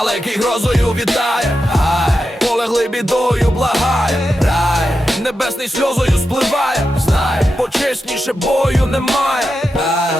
далекий грозою вітає, Гай, полеглий бідою благає, рай, небесний сльозою спливає, знай, почесніше бою немає. Гай,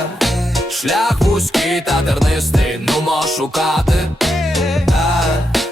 шлях вузький та тернистий, нумо шукати.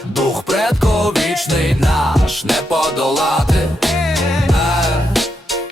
Дух предковічний наш не подолати.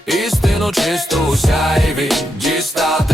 Істину чисту сяйві дістати,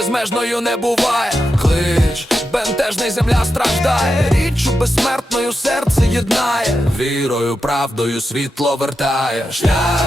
безмежною не буває, клич, бентежний земля страждає, річчю безсмертною серце єднає, вірою, правдою світло вертає, шлях,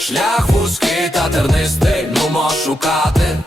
шлях вузький та тернистий, нумо шукати.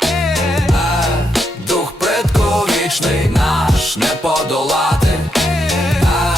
А, Дух предковічний наш не подолати. А,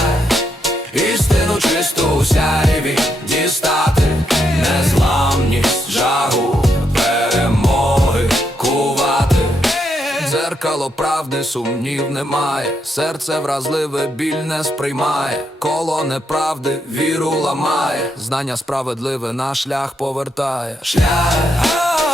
Дзеркало правди сумнів немає, серце вразливе біль не сприймає, коло неправди віру ламає, знання справедливе на шлях повертає. Шлях,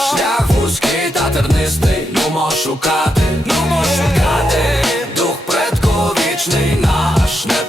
шлях вузький та тернистий, нумо шукати, нумо шукати, дух предковічний наш не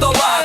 Дух